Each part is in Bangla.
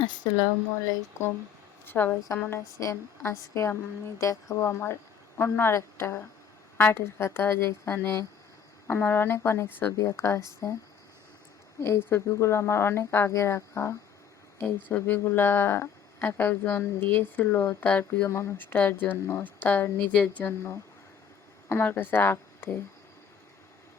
আসসালামু আলাইকুম। সবাই কেমন আছেন? আজকে আমি দেখাবো আমার অন্য আরেকটা আর্টের খাতা, যেখানে আমার অনেক অনেক ছবি আঁকা আছে। এই ছবিগুলো আমার অনেক আগে রাখা। এই ছবিগুলা এক একজন দিয়েছিল তার প্রিয় মানুষটার জন্য, তার নিজের জন্য, আমার কাছে আঁকতে।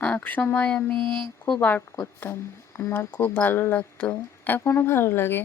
এক সময় আমি খুব আর্ট করতাম। আমার খুব ভালো লাগতো। এখনও ভালো লাগে।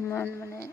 মানে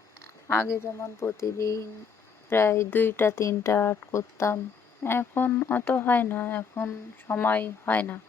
আগে যেমন প্রতিদিন প্রায় দুইটা, তিনটা আর্ট করতাম, এখন অত হয় না, এখন সময় হয় না।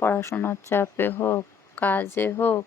পড়াশোনার চাপে হোক, কাজে হোক,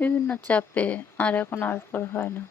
বিভিন্ন চাপে আর এখন আর্ট করা হয় না।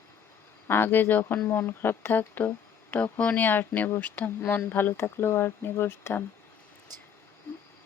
আগে যখন মন খারাপ থাকতো, তখনই আর্ট নিয়ে বসতাম, মন ভালো থাকলেও আর্ট নিয়ে বসতাম।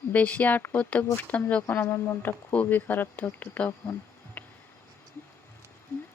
বেশি আর্ট করতে বসতাম যখন আমার মনটা খুবই খারাপ থাকতো তখন।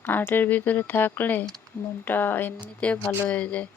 আর্টের ভিতরে থাকলে মনটা এমনিতে ভালো হয়ে যায়।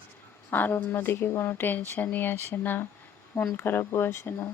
আর অন্যদিকে কোনো টেনশানই আসে না, মন খারাপও আসে না।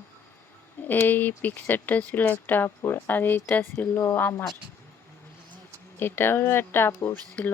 এই পিকচারটা ছিল একটা আপুর, আর এইটা ছিল আমার। এটাও একটা আপুর ছিল।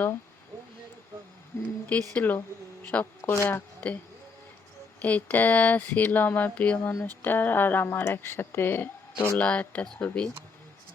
দিছিল শখ করে আঁকতে। এইটা ছিল আমার প্রিয় মানুষটার আর আমার একসাথে তোলা একটা ছবি।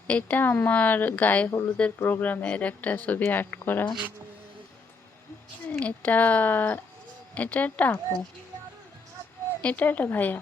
এটা আমার গায়ে হলুদের প্রোগ্রামের একটা ছবি আর্ট করা। এটা এটা একটা আপু। এটা একটা ভাইয়া।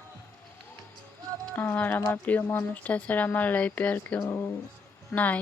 আর আমার প্রিয় মানুষটা ছাড়া আমার লাইফে আর কেউ নাই।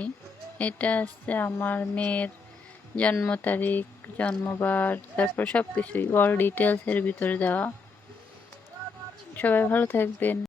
এটা আছে আমার মেয়ের জন্ম তারিখ, জন্মবার, তারপর সব কিছুই অল ডিটেলসের ভিতরে দেওয়া। সবাই ভালো থাকবেন।